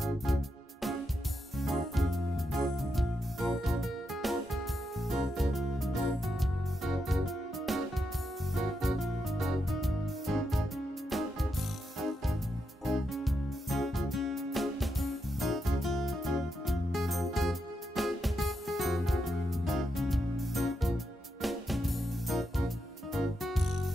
Música